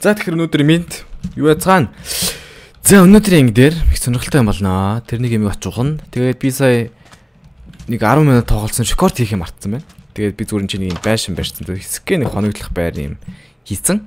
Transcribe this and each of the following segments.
За тэгэхээр өнөөдөр минт юу яцгаана? За өнөөдрийн анги дээр их сонирхолтой юм болно. Тэрнийг юм очихно. Тэгээд би сая нэг 10 минут тоглосон рекорд хийх юм мартсан байна. Тэгээд би зүгээр чинь нэг байшин барьсан. Хэсгээ нэг хоногдлох байр юм хийсэн.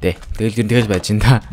Тэ. Тэгэл нь тэгэл байж ин да.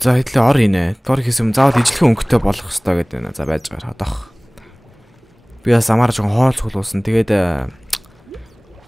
За хэдлээ ор инэ. Дор хийсэн заавал ижлэхэн өнгөтэй болох хэрэгтэй гэдэг байна. За байж байгаа одоох. Би бас амаар жоохон хоол цуглуулсан. Тэгээд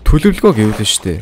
төлөвлөгөө гэвэл шүү дээ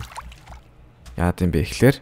Яад юм бэ ихлээр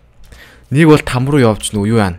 нэг бол там руу явж нү юу яана.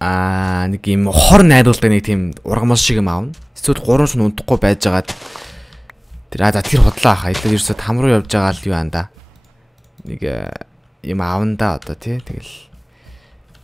Аа нэг юм хор найруулдаг нэг тийм ургамал шиг юм аавна. Эсвэл гурван шин унтахгүй байжгаад тэр аа за тэр худлаа хаа. Илүү ерөөсө там руу явж байгаа л юу яана да. Нэг э, юм аавна да одоо тий. Тэгэл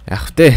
яах вэ?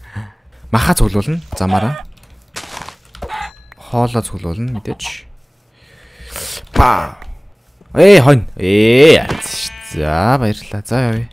Маха цуглуулна замаараа. Хоолоо цуглуулна мэдээч. Ба Ээ хонь. Ээ. За баярлалаа. За явъя.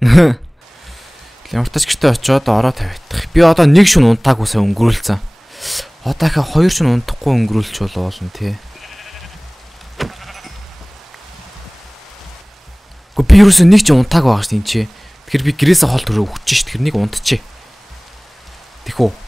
Ямар ч гэртээ очиод ороо тавиадах. Би одоо нэг шин унтаагүй сайн өнгөрүүлсэн. Одоо ихэ хоёр шин унтахгүй өнгөрүүлч болно тий. Гэхдээ би юусэн нэг ч унтааг байгаа шүү дээ энэ чи. Тэгэхээр би гэрээсээ хол төрөө өгч шít. Тэр нэг унтчих. Тэхүү.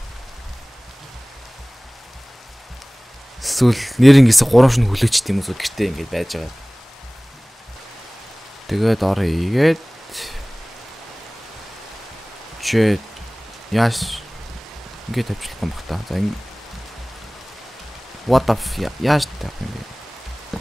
Эсвэл нэрнгээсээ 3 шин хүлээчт юм уу гэртээ ингэж байж байгаа. Тэгээд ор ийгээд чи яаш ингэж тавьчлах юм бах та. За ингэ What the f яаж тавих юм бэ?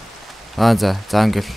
Аа за за ингээл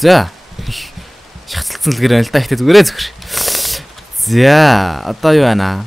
За шахацлцсан л гэрээ л да ихтэй зүгээрээ зөвхөр. За одоо юу байна?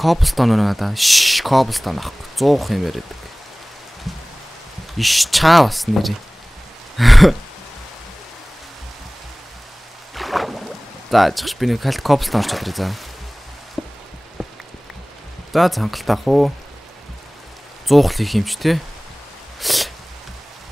Cobblestone байна да. Шш cobblestone ахгүй. 100 юм яриад. Иш чаа бас нэрээ. За ажигч би нэг калт cobblestone орч чадраа за. За цангалт ах уу. 100 л их юм ч тий.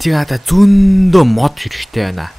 Тэг ада зөндөө мод хэрэгтэй байна.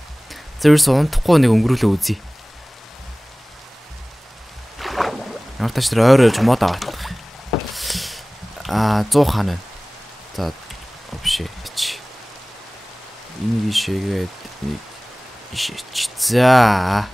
Ерөөс унтахгүй нэг өнгөрүүлээ үзье. Ямар тач тэр ойр ойрж мод аваад. Аа 100 хаана байна. За вообще чи. Энийг шигээд нэг ишээч. За.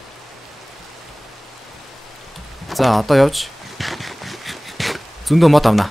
За одоо явж. Зөндөө мод авна.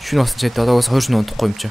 Шүн болсон ч одоогоос хоёр шүн унтахгүй юм чи.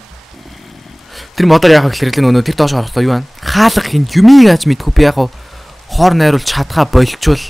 Тэр модоор яах гэхлээр л нөгөө тэр доош орохдоо юу байна? Хаалга хин юмыг ааж мэдгүй би яг хоор найруулж чадхаа болчвол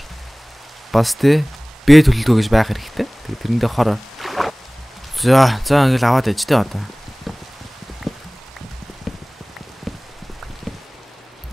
бас тий Б төлөлтөө гэж байх хэрэгтэй. Тэгээ тэрэндээ хор. За, за ингээл аваад аж тэ одоо.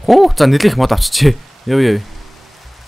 Хөө, за нэлих мод авчичээ. Яв яв.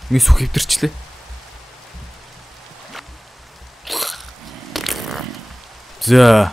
Ми сүх хөвдөрчлээ. За.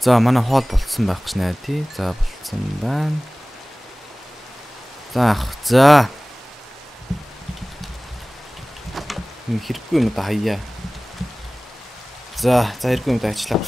За, манай хоол болцсон байх гэж нэ тий. За, болцсон байна. За, за. Хэрэггүй юм да хаяа. За, за хэрэггүй юм да ажиллаа.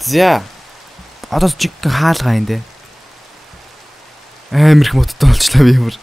За. Одоо чиг хаалгаа энэ. Амар их моттой болчлаа би юмэр.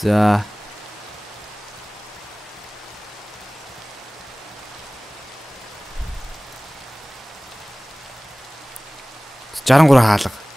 За. Жарангуураа хаалга.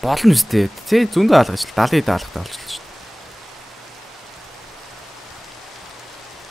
Болно үстэй. Тэ зөндөө хаалгаж 70 даалгатай болчихлоо шүү дээ.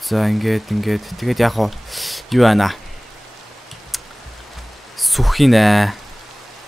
За ингээд ингээд тэгээд яг юу байна? Сүхин ээ.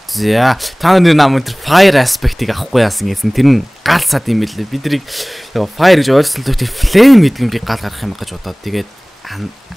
За та нар намайг тэр fire aspect-ыг авахгүй яасан гэсэн. Тэр нь гал сад юм билээ. Бид нарыг яг fire гэж ойлгосон л тэр flame гэдэг нь би гал гарах юм гэж бодоод тэгээд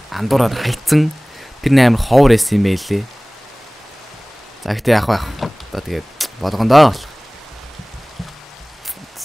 андуураар хайцсан. Тэр нээр ховор эсэн юм байлээ. За гэтээ яг байх. Одоо тэгээд болгондоо болох.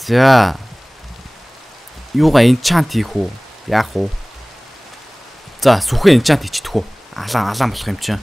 За. Юуга энчант хийх үү? Яах уу? За, сүхэ энчант хийчих үү? Алаан алаан болох юм чинь.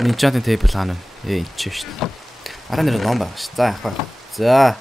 Энчантын тейбл хаана вэ? Ээ энэ чинь шүү дээ. Араа нэр ном байгаа шүү. За, яах вэ? За.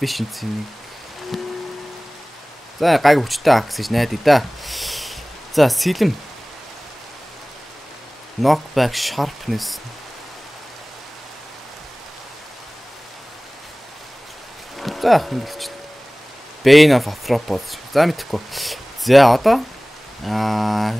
Биш юм цэнийг. За, гайг хүчтэй акс гэж найдаа да. За, сэлэм. Knockback sharpness За хөндлөч. Bane of Arthropods. За мэдхгүй. За одоо аа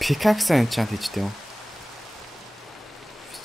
Pickaxe enchant хийжтэй юм.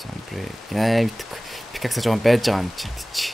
Зомбри. Яа мэдгүй. Пикакса жоохон байж байгаа юм чи.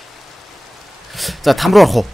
За там руу орох уу?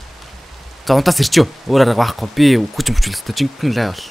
За унтаас ирчихв. Өөр арга байхгүй. Би хүч мөчлөлтөө жинхэнэ лай бол.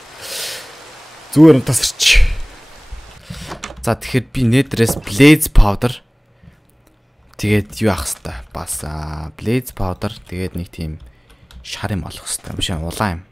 Зүгээр унтаас ирчих. За тэгэхээр би нээдрээс Blaze powder тэгээд юу авах хэвээр бас Blaze powder тэгээд нэг тийм шар юм олох хэвээр биш улаан юм.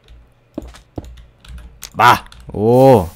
Ба. Оо.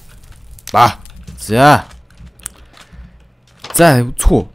Ба. За. За үзхүү.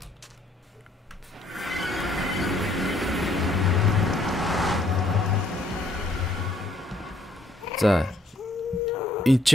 За. Энд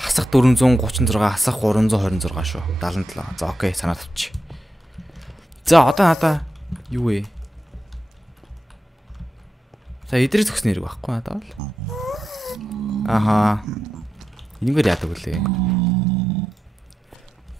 хасах 436 хасах 326 шүү. 77. За окей санаа тавьчих. За одоо надаа юу вэ? За эдрийг зөксөн хэрэг байхгүй надаа бол. Аха. Энэгээр яадаг үлээ.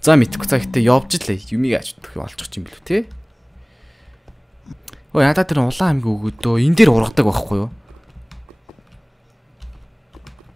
За мэдхгүй цаа гэтээ явж лээ. Юмиг ажигдах олчих юм билүү те. Ой надад тэр улаан аймаг өгөөдөө энэ дээр ургадаг байхгүй юу?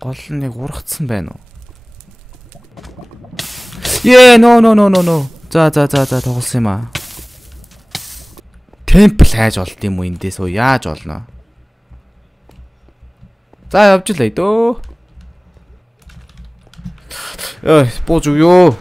Гол нь яг ургацсан байна уу? Ее, no no no no no. За за за за тоглосон юм аа. Темпл хайж олд юм уу эндээс уу яаж олно? За явж лээ дөө. Ой, бууж юу?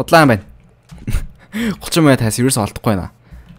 Удлаан байна. 30 минут хас ерөөс олдохгүй байна.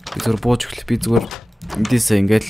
Би зүгээр бууж өглөө. Би зүгээр эндээсээ ингээл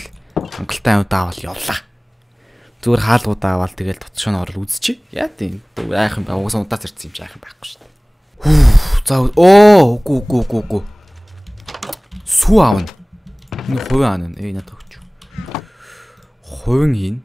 хангалттай аюудаа авал явлаа. Зүгээр хаалгуудаа аваад тэгэл тутшааны орол үзчихье. Яа тийм. Айх юм ба угсаа удаас ирсэн юм чи айх юм байхгүй шүү дээ. Хүү. За оо үгүй үгүй үгүй үгүй. Сүү аавна. Энэ хувийн аана. Ээ надад өгч. Хувийн хийн.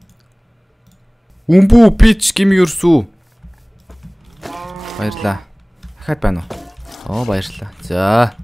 Умбу пич give me your сүү. Баярлаа. Дахиад байна уу? Оо баярлаа. За.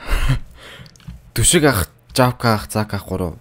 Түшиг ах, жавка ах, зак ах гурав.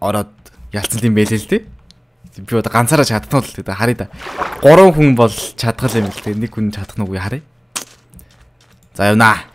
Ороод ялцсан юм байлээ л дээ. Би одоо ганцаараа чадсан л дээ харъя да. Гурван хүн бол чадгал юм л дээ. Нэг хүн чадах нь үгүй харъя. За явнаа.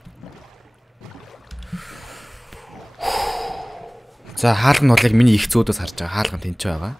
За хаалган нуулыг миний их зүүдөөс харж байгаа. Хаалган тэнцээ байгаа.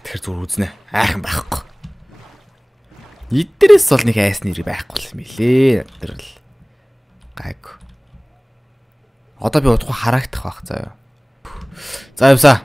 Тэгэхээр зүр үзнэ. Айхан байхгүй. Эднэрээс бол нэг айсны нэр байхгүй юм билээ. Тэр л гайг. Одоо би удахгүй харагдах байх заяа. За явсаа.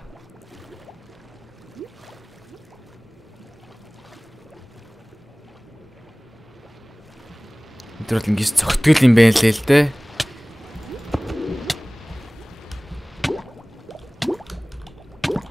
Тэр бол ингэж цогтгол юм байна лээ л дээ.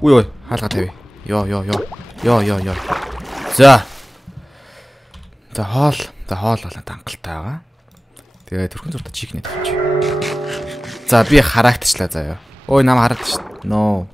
Үй ой, хаалга тавь. Йоо, ёо, ёо. Ёо, ёо, ёо. За. За хоол, за хоол болоо дангалтай байгаа. Тэгээ төрхөн зурда чикнэ тавьчих. За би хараагтчлаа заяа. Ой нам хараад ш. Ноо.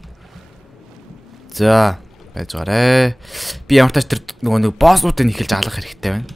За байж байгаарэ. Би ямар тач тэр нөгөө нэг босснуудыг нэхэлж алах хэрэгтэй байна.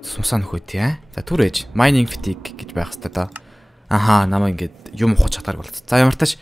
Сумсаа нөхөө тий. За түр ээж. Mining fatigue гэж байх хэрэгтэй да. Аха намаа ингээд юм ухаж чадгаар болт. За ямар тач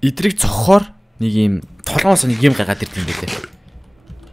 идрийг цохохоор нэг юм толгоос нэг юм гаргаад ирд юм байлээ.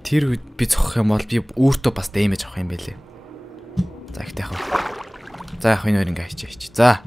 Тэр үед би цохох юм бол би өөртөө бас дэмэж авах юм байлээ. За ихтэй яах вэ? За яах энэ хоёр ингээ хийчих хийчих. За.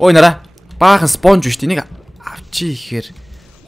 Ой нараа. Баахан спонж биш тийм нэг авчи ихээр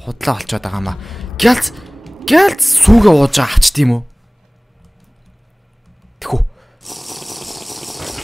худлаа олцоод байгаа маа. Гялц гялц сүүгээ ууж авчт юм уу? Тэхүү.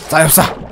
За явсаа.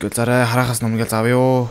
Гэл зарай харахаас номгоо завъё.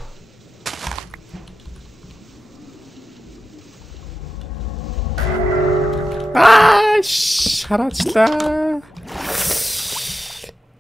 Ааш хараачлаа.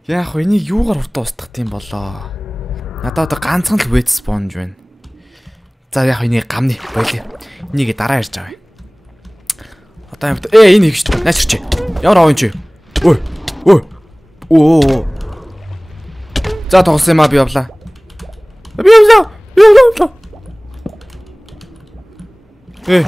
Вэ? Энийг юугаар хурдан устгах тийм болоо? Надад одоо ганцхан л вэт спонж байна. За вэ? Энийг гамны болио. Энийг дараа ярьж авъя. Одоо юм. Ээ энэ хийгч. Наачирч. Ямар авын чи? Ой. Ой. Оо. За тоглосон юм а би явлаа. Би явлаа. Би явлаа. Э.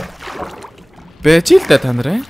Бэжил та та нараа.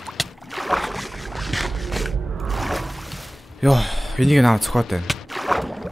Йоо, энийг наа цохоод байна.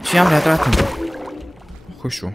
Чи ямар ядраад юм бэ? Хөө шүү.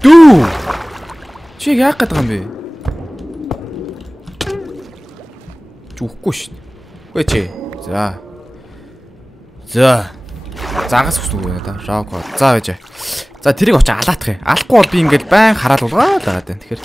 Дүү. Чи яах гээд байгаа юм бэ? Зүхгүй шүү. Үгүй чи. За. За. Загас хүснэг байна да. Рок. За байж. За тэрийг очиж алаатах юм. Алахгүй бол би ингээд байн хараад улгаад байгаа даа. Тэгэхээр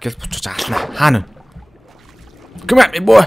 гэл буцаж ална. Хаана вэ? Come at me boy.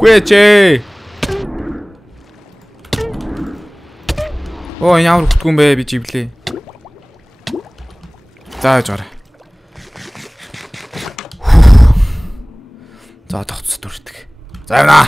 Гүэчээ. Оо ямар хөтгөн бэ би живлээ. За яж гараа. За тогтцоо дүрдэг. За явна.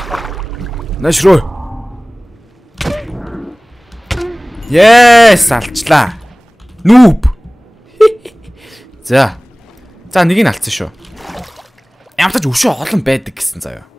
Нашруу. Yes, алчлаа. Нүүб. За. За нэг нь алдсан шүү. Ямар ч өшөө олон байдаг гэсэн заяа.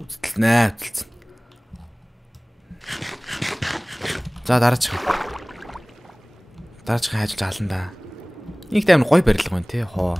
Үзтэлнэ, үзтэлсэн. За дараач. Дараач хайжулж алан да. Нэг тайм гой барилга байна тий хоо.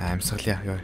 Амьсгалъя ёо.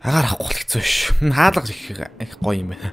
Агаар авахгүй л хэцүү ш. Хаалга их их гоё юм байна.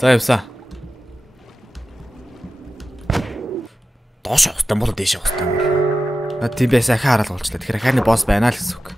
За явсаа. Доош юм бол дээш юм бол. А тийм байсаа ахаа хараал болчлаа. Тэгэхээр ахааны босс байна л гэсэн үг.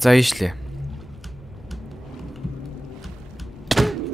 За ийшлээ.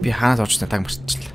Би хаанаас орчтой таг марчихлаа.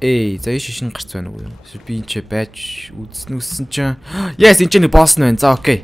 Эй, за ийш шинэ гарц байна уу юм. Би энэ ч байж үзсэн үссэн чинь. Yes, энэ ч нэг босс нь байна. За окей.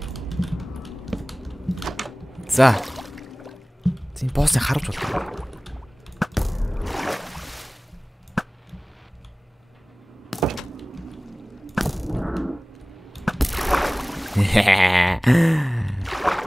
За. Зин боссын харуулж болдог.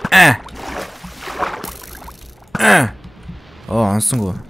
А. А. Оо, ансангүй.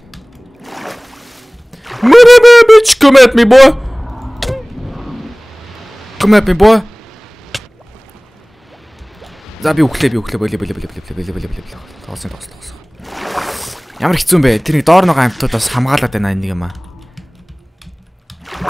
Murder bitch, come at me boy. Come at me boy. За би өглөө би өглөө болоо болоо болоо болоо болоо болоо болоо. Тоглосон тоглосон тоглосон. Ямар хэцүү бэ? Тэр нэг доор нэг амтууд бас хамгаалаад байна энэ юм аа.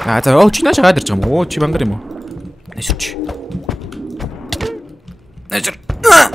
Аа за оо чи нааш гадарч байгаа юм уу? Чи мангар юм уу? Нэшүч. Нэшүр.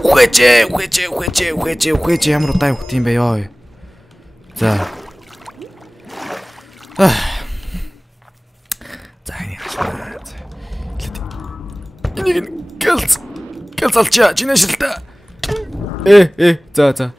Үхэж, үхэж, үхэж, үхэж, үхэж ямар удаа үхт юм бэ ёо. За. За энэ хашаа. Энийг гэлц. Гэлц алчаа. Чинэ шилтэ. Э, э, за, за.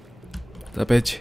За байж.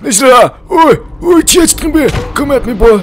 Нэшра. Ой, ой, чи яцдаг юм бэ? Come at me boy.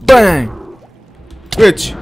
Bang. Which?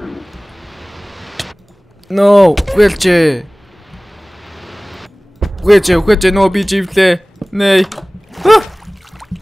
No, Welche. Welche, Welche no би живлээ. Нэй.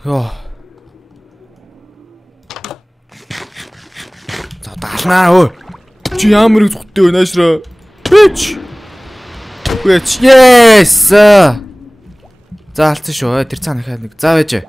Йоо. За даалнаа өө. Чи ямар их зүгтээ вэ наашра? Бич. Which? Yes. За алдсан шүү. Тэр цаана дахиад нэг. За байж.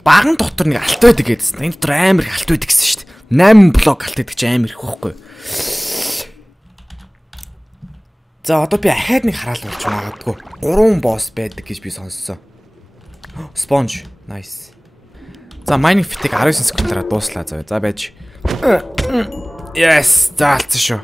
Баган дотор нэг алт байдаг гэдсэн. Энэ дотор амар их алт байдаг гэсэн шүү дээ. 8 блок алт байдаг чи амар их байхгүй. За одоо би ахаад нэг хараал болж магадгүй. 3 босс байдаг гэж би сонссон. Sponge. Nice. За mining fit-ийг 19 секундаараа дууслаа зав. За байж. Yes, за алдсан шүү.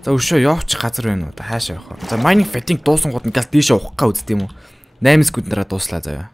За өшөө явчих газар байна уу? Хаашаа явах вэ? За mining fit-ийг дуусангууд ингээл дээшээ ухах га үзт юм уу? 8 секундаараа дууслаа зав.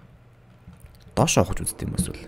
Доош авах гэж үзт юм эсвэл.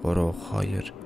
3 2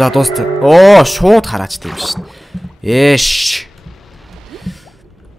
За дуустай. Оо, шууд хараачтай юм шин. Эш.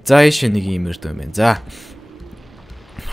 За ийш нэг юм өрдөө юм байна. За.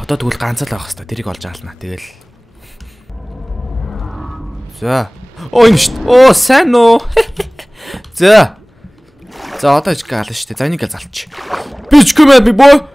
Одоо тэгвэл ганц л авах хэрэгтэй. Тэрийг олж аална. Тэгэл. За. Оо энэ шүү. Оо, сайн уу? За. За одоо ч гаална шүү. За энийг л залч. Bitch come at me boy.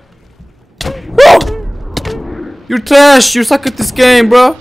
You're trash. You suck at this game, bro.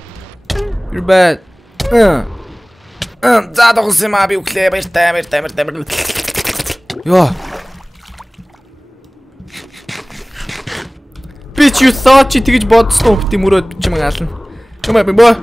You're bad. За тогсон юм аа би өглөө баяртай баяртай баяртай баяртай. Йоо. Bitch you thought чи тэгж бодсон уу бити мөрөөд аална. Юм аа би боо.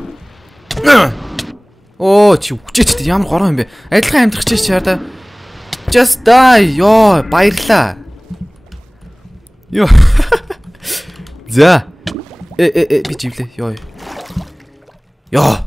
Оо чи үхчихэж ямар гороо юм бэ? Адилхан амьдрах чи чарда. Just die. Йоо баярлаа. Йоо. За. Э э э би живлээ. Йоо. Йоо.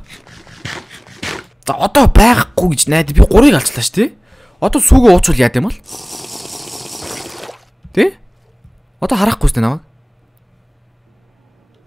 За одоо байхгүй гэж найд би 3-ыг алчлаа ш тий. Одоо сүгөө уучвал яа гэм бол? Тий? Одоо харахгүй сте намайг.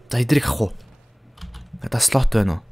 За эдрийг авах уу? Надаа слот байна уу?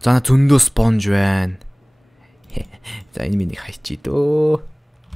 За на зөндөө спонж байна. За энэ миний хайчи дөө.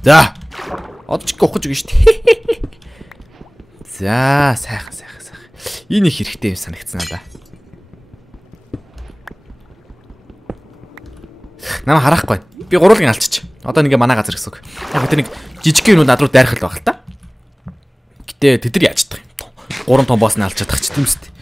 За. Одоо ч гоохож өгнө шүү дээ. За, сайхан сайхан сайхан. Энэ их хэрэгтэй юм санагдсан надаа. Намаа харахгүй. Би гурвалгийн алчиж. Одоо нэгэ манай газар гэсэн үг. Яг тэр нэг жижиг юмнууд над руу дайрхал баг л та. Гэтэ тэд нар яаж чадах юм. Гурван том босс нь алж чадах ч тийм үст.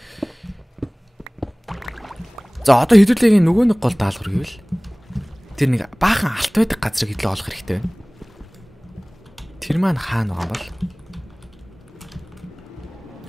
За одоо хэдүүлээгийн нөгөө нэг гол даалгавар гэвэл тэр нэг баахан алт байдаг газрыг хэдлээ олох хэрэгтэй байна. Тэр маань хаана байгаа бол?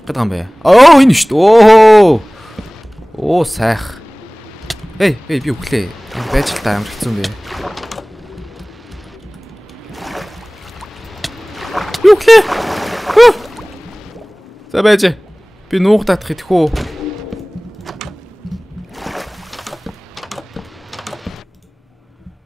Гэдэг юм бэ? Оо энэ шүү дээ. Оо. Оо сайх. Эй, эй би өглөө. Байж л та ямар хэцүү юм бэ? Өглөө. За байж. Би нуух татах идэхүү.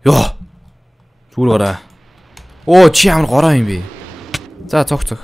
Йоо. Зүгээр гараа. Оо чи ямар гороо юм бэ? За цог цог.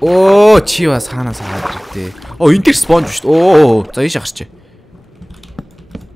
Оо чи бас хаанаас хаад ирдээ. Оо энэ дэр спонж шүү дээ. Оо за ийш ахарч.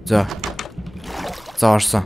За. За орсон.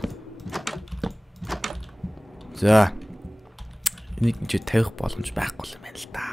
За. Энийг чи тавих боломж байхгүй юм байна л да.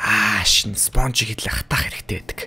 Аа шин спонжийг хитлээ хатаах хэрэгтэй байдаг.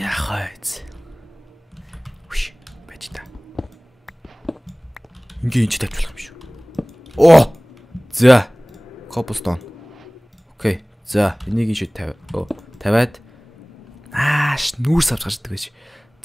Вэ? Үш байж та. Ингээ энэ ч тавьж болох юм шүү. Оо. За. Cobblestone. Окей. За, энийг энэ шиг тавь. Оо, тавиад ааш нүүрс авч гардаг байж.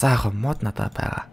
За яг мод надад байгаа.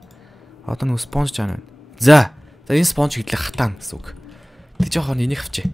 Одоо нүү спонж жаа байна. За. За энэ спонж хэдлэх хатаана гэсэн үг. Тэг жоохон энийг авчи.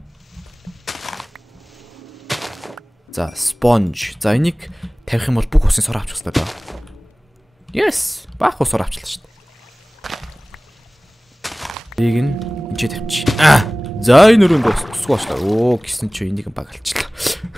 За, спонж. За энийг тавих юм бол бүх усын сор авчих хэрэгтэй даа. Yes, баах ус сор авчлаа шүү дээ. Энийг нь энэ тавьчих. Аа. За энэ өрөөнд тусгүй болчлаа. Оо гисэн чи энийг баг алчлаа.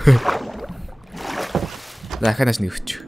За ханаас нэг өч.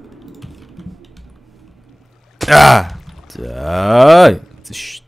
Аа. За. Зш.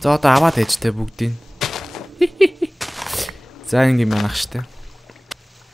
За одоо аваад ээжтэй бүгдийг. За ингэ манах штэ.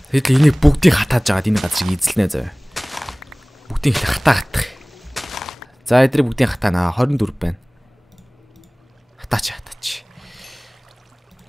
Тэгэл энийг бүгдийг хатааж агаад энэ газрыг эзэлнэ заяа. Бүгдийг хатаа хатах. За эдрийг бүгдийг хатаана. 24 байна. Хатаач хатаач.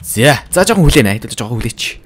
За, за жоохон хүлээнэ. Хэдэл жоохон хүлээч.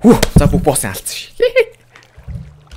Хүү, за бүх боссын алдсан ши.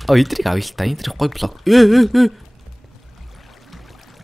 А эдрийг авъя л та. Тэр гой блок. Ээ ээ ээ.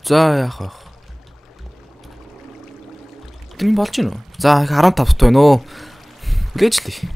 За яах вэ? Юм болж гинөө. За 15-т байна өө. Хүлээж лээ.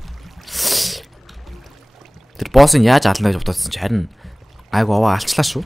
Тэр босс нь яаж ална гэж бодсон чи харин айгу аваа алчлаа шүү.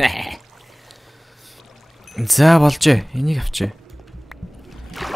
За болжээ. Энийг авчээ.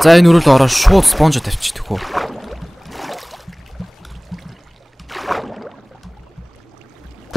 За энэ өрөөлд ороо шууд спонж тавьчих төхөө.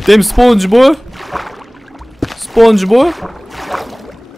Дэм спонж бой. Спонж бой.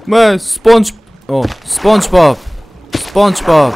Мэ спонж О, спонж Спонж боб.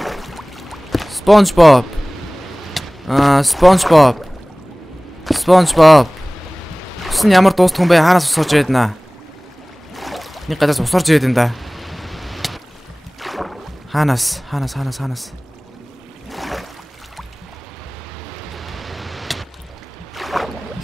Аа, боб. SpongeBob. Ус нь ямар дуустах юм бэ? Хаанаас ус сууж ирээд наа? Нэг гадаас ус орж ирээд энэ да. Хаанаас? Хаанаас? Хаанаас? Хаанаас?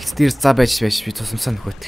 Стир за байж байж би тусамсаа нөхөт.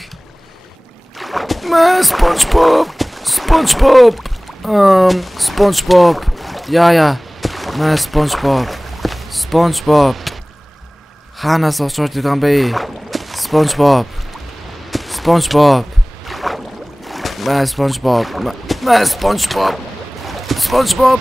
Маа SpongeBob. SpongeBob. Um SpongeBob. Яа яа. Маа SpongeBob. SpongeBob. Уучраад байгаа юм бэ? SpongeBob. SpongeBob. Маа SpongeBob. Маа SpongeBob. SpongeBob.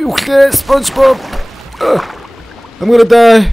Юхлээ SpongeBob. I'm gonna die.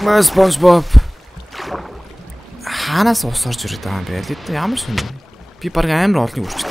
Маа SpongeBob. Хаанаас ус орж ирээд байгаа юм бэ? Ямар шинэ. Би баг амар олныг үрчтэй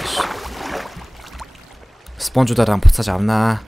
ш. Спонжуудаараа буцааж авнаа.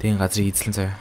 Тэн газрыг эзлэн заяа.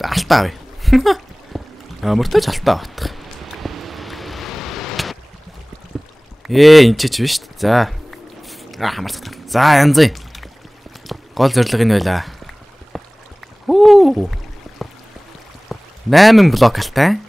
Алтаа авъя. Амартай ч алтаа авах. Ээ энэ ч биш шүү дээ. За. Аа хамаарцаг. За янзын. Гол зорилго энэ байла. Хүү. 8 блок алтай.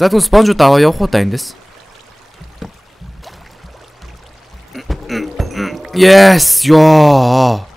За тэгвэл спонжууд аваа явах уу да эндээс. Yes, ёо.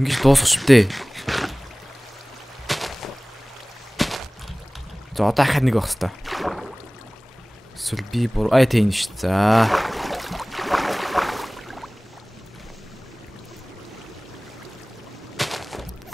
Ингиж дуусах швтээ. За одоо ахад нэг байх хэвээр. Эсвэл би бүр ай тийм ш. За.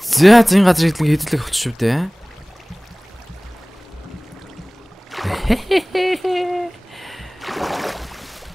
За зин газар хэдлэн хэдлэх болчих шүү дээ.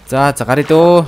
За за гарыг дөө.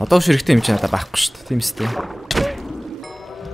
Одоо ш хэрэгтэй юм чи надад байхгүй шүү дээ. Тийм үстэй.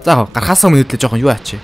За гарахаасаа өмнө хөдлөө жоохон юу ачи.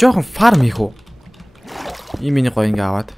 Жоохон фарм хийх үү? Ийм миний гоё ингээ аваад.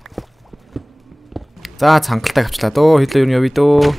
За цангалтай авчлаа дөө. Хэдлээ юу явъя дөө.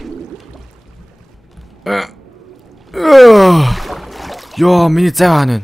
Йоо, миний зав хаана вэ?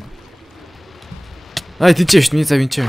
Ай тийч шүү, миний зав энэ ч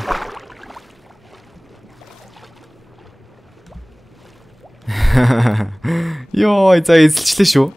Йоо, за эзэлчлээ шүү.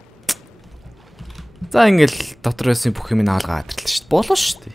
За ингээл дотор байсан бүх юм наалгаа адарлаа шүү. Болоо шүү.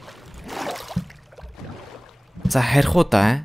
За харих уу да.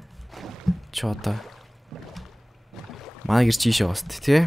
Чи одоо манай гэр чийшээ уст тий.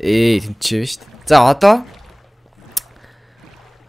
Ээ тэнцээ шүү. За одоо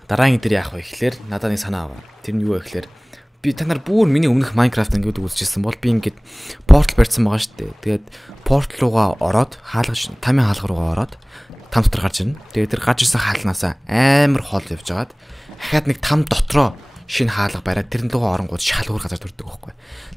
дараагийн дээр яах вэ гэхлээр надад нэг санаа аваа. Тэр нь юу вэ гэхлээр би та нар бүр миний өмнөх Minecraft ингээд үзчихсэн бол би ингээд портал барьсан байгаа шүү дээ. Тэгээд портал руугаа ороод хаалгаж тамийн хаалга руугаа ороод там дотор гарч ирнэ. Тэгээд тэр гарч ирсэн хаалнаасаа амар хоол явж агаад дахиад нэг там дотроо шинэ хаалга бариад тэрэн лугаа оронгууд шалгуур газар төрдөг байхгүй.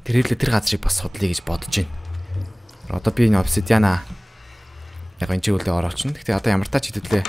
Тэр хэлээ тэр газрыг бас судлая гэж бодож байна. Одоо би энэ obsidian яг энэ чиглэлээ ороочно. Гэхдээ одоо ямар тач хэдүүлээ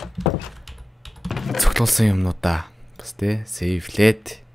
цогцолсон юмнуудаа бас тий сейвлээд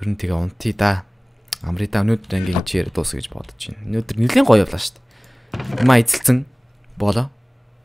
Ер нь тэгээ унтъя да. Амрида өнөөдөр ангийн чиэр дуусгая гэж бодож байна. Өнөөдөр нэлийн гоё явлаа шүү дээ. Маа эзэлсэн болоо.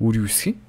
Үр юу өсгий?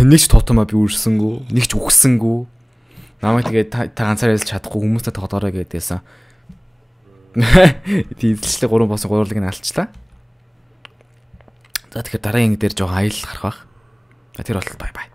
Нэг ч тутамаа би үрсэнгүү, нэг ч үгсэнгүү. Намайг тэгээ та ганцаараа ялж чадахгүй хүмүүстэй тоглоорой гэдээсэн. Эзэлчлээ 3 босон гурлыг нь алчлаа. За тэгэхээр дараагийн дээр жоохон аялал гарах бах. Тэр бол бай бай.